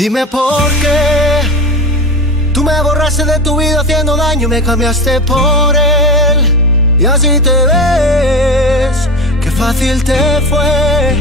Dime por qué tú me borraste de tu vida haciendo daño, me cambiaste por él. Y así te ves, qué fácil te fue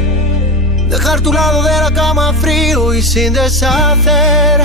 dejar tu lado de la cama frío y sin deshacer.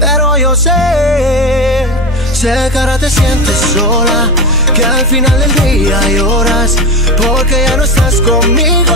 Pero yo sé, sé que ahora te sientes sola, que al final del día lloras porque ya no estás conmigo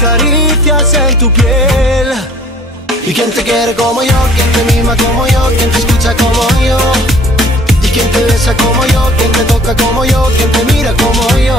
caricias en tu piel. ¿Y quién te quiere como yo? ¿Quién te mima como yo? ¿Quién te escucha como yo? ¿Y quién te besa como yo? ¿Quién te toca como yo? ¿Quién te mira como yo?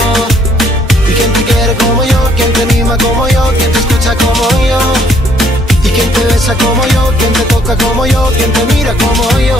¿Y quién te quiere como yo? ¿Quién te mima como yo? ¿Quién te escucha como yo? ¿Y quién te besa como yo? ¿Quién te toca como yo? ¿Quién te mira como yo?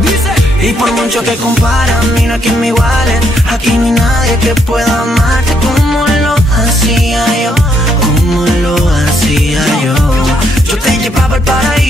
Dice y por mucho que comparan, mira que me igualen Aquí ni nadie que pueda amarte como lo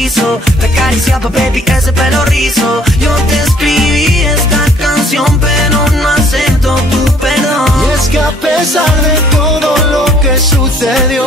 paraíso Te acariciaba, baby, ese pelo rizo Yo te escribí esta canción Pero no acepto tu perdón Y es que a pesar de todo lo que sucedió,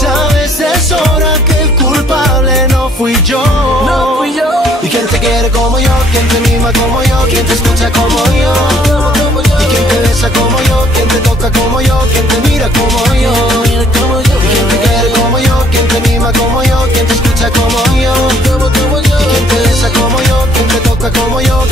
Sabes de sobra que el culpable no fui yo No fui yo ¿Y quién te quiere como yo? ¿Quién te mima como yo? ¿Quién te escucha como yo?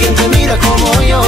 Te mira como yo?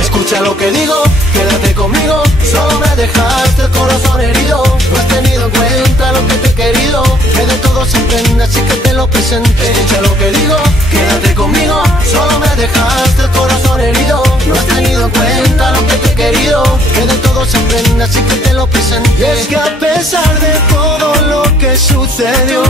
Escucha lo que digo, quédate conmigo. Solo me dejaste el corazón herido. No has tenido en cuenta lo que te he querido. Que de todo se aprende, así que te lo presenté. Escucha lo que digo, quédate conmigo. Solo me dejaste el corazón herido. No has tenido en cuenta lo que te he querido. Que de todo se aprende, así que te lo presenté. Y es que a pesar de todo lo que sucedió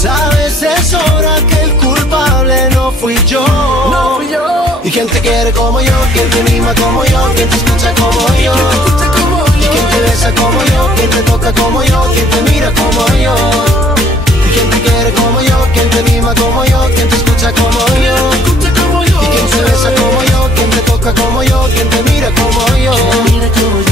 Sabes de sobra que el culpable no fui yo yo ¿Y quién te quiere como yo? ¿Quién te mima como yo? ¿Quién te escucha como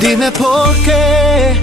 Dime por qué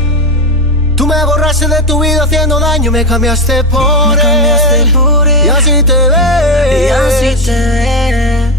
Tú me borraste de tu vida haciendo daño, me cambiaste por, Me cambiaste él. por él. Y así te ves. Y así te